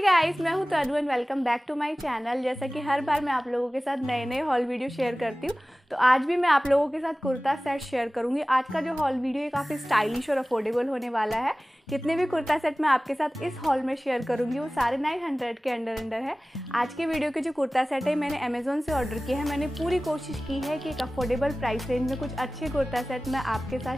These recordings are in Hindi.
Anu and welcome back to my channel जैसा कि हर बार मैं आप लोगों के साथ नए नए हॉल वीडियो शेयर करती हूँ तो आज भी मैं आप लोगों के साथ कुर्ता सेट शेयर करूँगी. आज का जो हॉल वीडियो ये काफ़ी स्टाइलिश और अफोर्डेबल होने वाला है. जितने भी कुर्ता सेट मैं आपके साथ इस हॉल में शेयर करूँगी, वो सारे नाइन हंड्रेड के अंडर अंडर है. आज के वीडियो के जो कुर्ता सेट है, मैंने अमेज़ोन से ऑर्डर किया है. मैंने पूरी कोशिश की है कि एक अफोर्डेबल प्राइस रेंज में कुछ अच्छे कुर्ता सेट मैं आपके साथ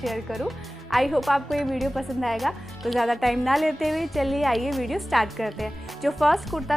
शेयर करूँ. आई होप आपको ये वीडियो पसंद आएगा. तो ज़्यादा टाइम ना लेते हुए चलिए आइए वीडियो स्टार्ट करते हैं. जो फ़र्स्ट कुर्ता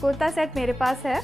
कुर्ता सेट मेरे पास है,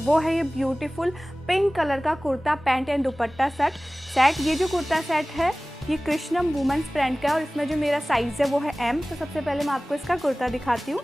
वो है ये ब्यूटीफुल पिंक कलर का kurta pant and dupatta set set ये जो कुर्ता सेट है, ये कृष्णम वुमेंस ब्रांड का है और इसमें जो मेरा साइज़ है वो है एम तो सबसे पहले मैं आपको इसका कुर्ता दिखाती हूँ।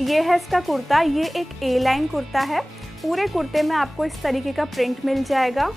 ये है इसका कुर्ता, ये एक ए लाइन कुर्ता है। पूरे कुर्ते में आपको इस तरीके का प्रिंट मिल जाएगा।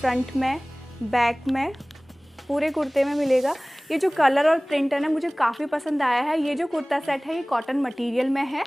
फ्रंट में बैक में, पूरे कुर्ते में मिलेगा। ये जो कलर और प्रिंट है ना, मुझे काफ़ी पसंद आया है। ये जो कुर्ता सेट है, ये कॉटन मटेरियल में है।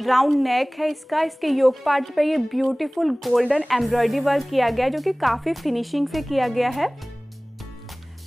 राउंड नेक है इसका। इसके योग पार्ट पे ये ब्यूटीफुल गोल्डन एम्ब्रॉयडरी वर्क किया गया है, जो कि काफ़ी फिनिशिंग से किया गया है।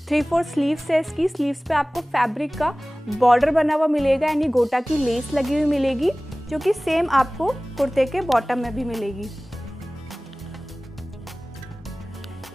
थ्री फोर स्लीव्स है इसकी। स्लीव्स पे आपको फैब्रिक का बॉर्डर बना हुआ मिलेगा, यानी गोटा की लेस लगी हुई मिलेगी, जो कि सेम आपको कुर्ते के बॉटम में भी मिलेगी।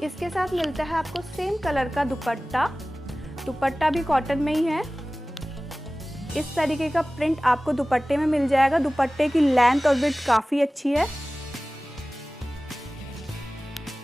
इसके साथ मिलता है आपको सेम कलर का दुपट्टा। दुपट्टा भी कॉटन में ही है। इस तरीके का प्रिंट आपको दुपट्टे में मिल जाएगा। दुपट्टे की लेंथ और विथ काफ़ी अच्छी है।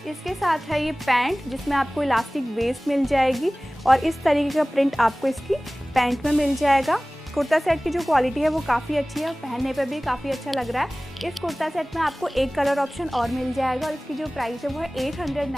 इसके साथ है ये पैंट जिसमें आपको इलास्टिक वेस्ट मिल जाएगी और इस तरीके का प्रिंट आपको इसकी पैंट में मिल जाएगा। कुर्ता सेट की जो क्वालिटी है वो काफ़ी अच्छी है पहनने पे भी काफ़ी अच्छा लग रहा है। इस कुर्ता सेट में आपको एक कलर ऑप्शन और मिल जाएगा और इसकी जो प्राइस है वो है एट हंड्रेड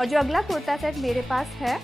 और जो अगला कुर्ता सेट मेरे पास है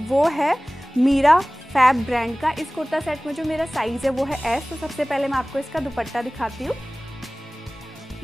वो है मीरा फैब ब्रांड का। इस कुर्ता सेट में जो मेरा साइज़ है वो है एस तो सबसे पहले मैं आपको इसका दुपट्टा दिखाती हूँ।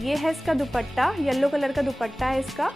ये है इसका दुपट्टा येलो कलर का दुपट्टा है इसका।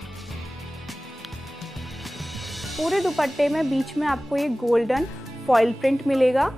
पूरे दुपट्टे में बीच में आपको ये गोल्डन फॉइल प्रिंट मिलेगा।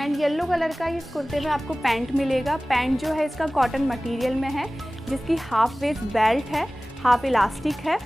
एंड येलो कलर का इस कुर्ते में आपको पैंट मिलेगा। पैंट जो है इसका कॉटन मटेरियल में है, जिसकी हाफ़ वेस्ट बेल्ट है हाफ़ इलास्टिक है।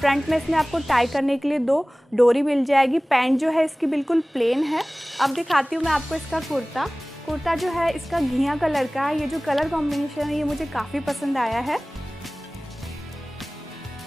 फ्रंट में इसमें आपको टाई करने के लिए दो डोरी मिल जाएगी। पैंट जो है, इसकी बिल्कुल प्लेन है। अब दिखाती हूँ मैं आपको इसका कुर्ता। कुर्ता जो है, इसका घिया कलर का है। ये जो कलर कॉम्बिनेशन है, ये मुझे काफ़ी पसंद आया है।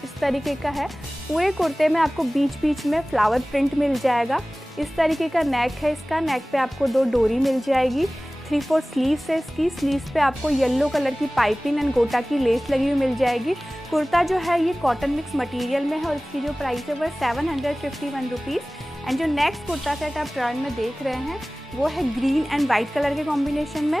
इस तरीके का है। पूरे कुर्ते में आपको बीच बीच में फ्लावर प्रिंट मिल जाएगा। इस तरीके का नेक है इसका। नेक पे आपको दो डोरी मिल जाएगी। थ्री फोर स्लीव्स है इसकी स्लीव्स पे आपको येलो कलर की पाइपिंग एंड गोटा की लेस लगी हुई मिल जाएगी। कुर्ता जो है, ये कॉटन मिक्स मटेरियल में है और इसकी जो प्राइस है वो seven hundred fifty one rupees and जो नेक्स्ट कुर्ता सेट आप ट्रेंड में देख रहे हैं, वो है ग्रीन एंड वाइट कलर के कॉम्बिनेशन में।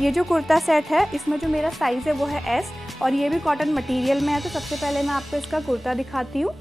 ये जो कुर्ता सेट है, इसमें जो मेरा साइज़ है वो है एस और ये भी कॉटन मटेरियल में है तो सबसे पहले मैं आपको इसका कुर्ता दिखाती हूँ।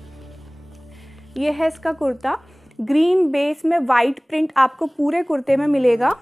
ये है इसका कुर्ता। ग्रीन बेस में वाइट प्रिंट आपको पूरे कुर्ते में मिलेगा।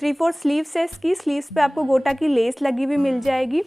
थ्री फोर स्लीव्स है, इसकी स्लीव्स पे आपको गोटा की लेस लगी हुई मिल जाएगी।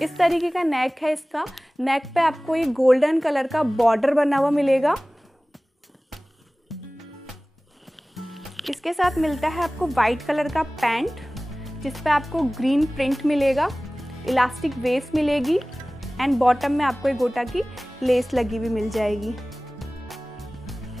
इस तरीके का नेक है इसका। नेक पे आपको ये गोल्डन कलर का बॉर्डर बना हुआ मिलेगा। इसके साथ मिलता है आपको वाइट कलर का पैंट जिस पे आपको ग्रीन प्रिंट मिलेगा इलास्टिक वेस्ट मिलेगी एंड बॉटम में आपको एक गोटा की लेस लगी हुई मिल जाएगी।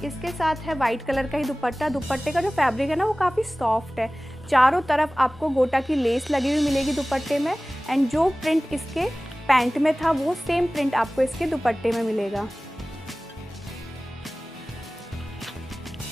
इसके साथ है वाइट कलर का ही दुपट्टा। दुपट्टे का जो फैब्रिक है ना, वो काफ़ी सॉफ्ट है। चारों तरफ़ आपको गोटा की लेस लगी हुई मिलेगी दुपट्टे में एंड जो प्रिंट इसके पैंट में था, वो सेम प्रिंट आपको इसके दुपट्टे में मिलेगा।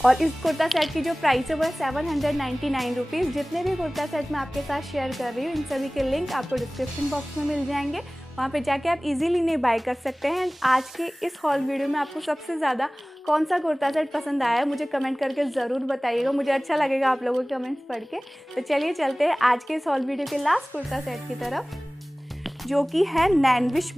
और इस कुर्ता सेट की जो प्राइस है, वो है सेवन हंड्रेड नाइन रुपीज़ जितने भी कुर्ता सेट मैं आपके साथ शेयर कर रही हूँ, इन सभी के लिंक आपको डिस्क्रिप्शन बॉक्स में मिल जाएँगे। वहाँ पे जाके आप इजीली नहीं बाय कर सकते हैं। आज के इस हॉल वीडियो में आपको सबसे ज़्यादा कौन सा कुर्ता सेट पसंद आया है मुझे कमेंट करके ज़रूर बताइएगा। मुझे अच्छा लगेगा आप लोगों के कमेंट्स पढ़ के। तो चलिए चलते हैं आज के इस हॉल वीडियो के लास्ट कुर्ता सेट की तरफ़ जो कि है नैनविश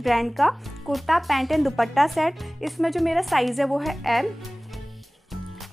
ब्रांड का kurta pant and dupatta set इसमें जो मेरा साइज़ है वो है एम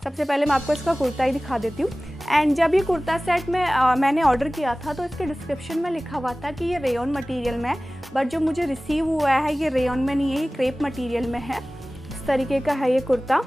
सबसे पहले मैं आपको इसका कुर्ता ही दिखा देती हूँ। एंड जब ये कुर्ता सेट में आ, मैंने ऑर्डर किया था तो इसके डिस्क्रिप्शन में लिखा हुआ था कि ये रेयन मटेरियल में है। बट जो मुझे रिसीव हुआ है ये रेयन में नहीं है ये क्रेप मटेरियल में है। तरीके का है ये कुर्ता।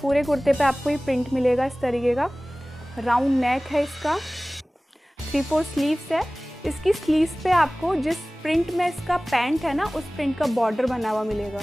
पूरे कुर्ते पे आपको ये प्रिंट मिलेगा इस तरीके का। राउंड नेक है इसका। थ्री फोर स्लीव्स है। इसकी स्लीव्स पे आपको जिस प्रिंट में इसका पैंट है ना, उस प्रिंट का बॉर्डर बना हुआ मिलेगा।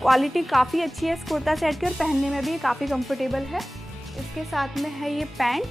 क्वालिटी काफ़ी अच्छी है इस कुर्ता सेट की और पहनने में भी ये काफ़ी कंफर्टेबल है। इसके साथ में है ये पैंट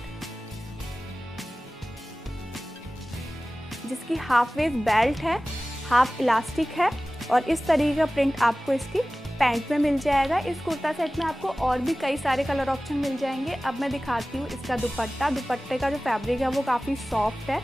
जिसकी हाफ़ वेव बेल्ट है हाफ़ इलास्टिक है और इस तरीके का प्रिंट आपको इसकी पैंट में मिल जाएगा। इस कुर्ता सेट में आपको और भी कई सारे कलर ऑप्शन मिल जाएँगे। अब मैं दिखाती हूँ इसका दुपट्टा। दुपट्टे का जो फैब्रिक है वो काफ़ी सॉफ्ट है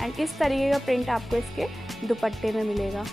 एंड इस तरीके का प्रिंट आपको इसके दुपट्टे में मिलेगा।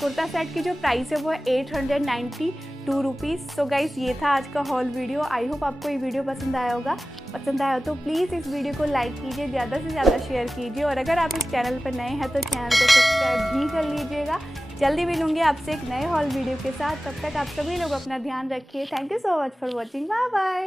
कुर्ता सेट की जो प्राइस है वो है eight hundred ninety. Two rupees so guys ये था आज का हॉल वीडियो आई होप आपको ये वीडियो पसंद आया होगा. पसंद आया हो तो प्लीज़ इस वीडियो को लाइक कीजिए, ज़्यादा से ज़्यादा शेयर कीजिए. और अगर आप इस चैनल पर नए हैं तो चैनल को सब्सक्राइब भी कर लीजिएगा. जल्दी मिलूँगी आपसे एक नए हॉल वीडियो के साथ. तब तक आप सभी लोग अपना ध्यान रखिए. Thank you so much for watching bye bye